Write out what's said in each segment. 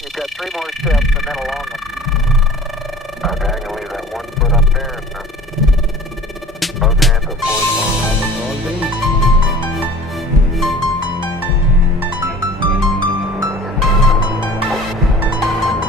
you've got three more steps and then along them. Okay, I'm gonna leave that one foot up there and uh, both hands are forward.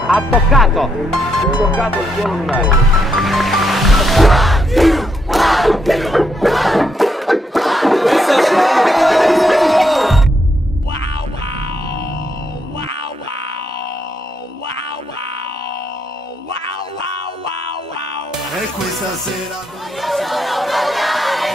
Ha toccato! Ha toccato il suolo lunare. E questa sera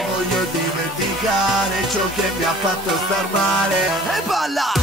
voglio, voglio dimenticare ciò che mi ha fatto star male E balla!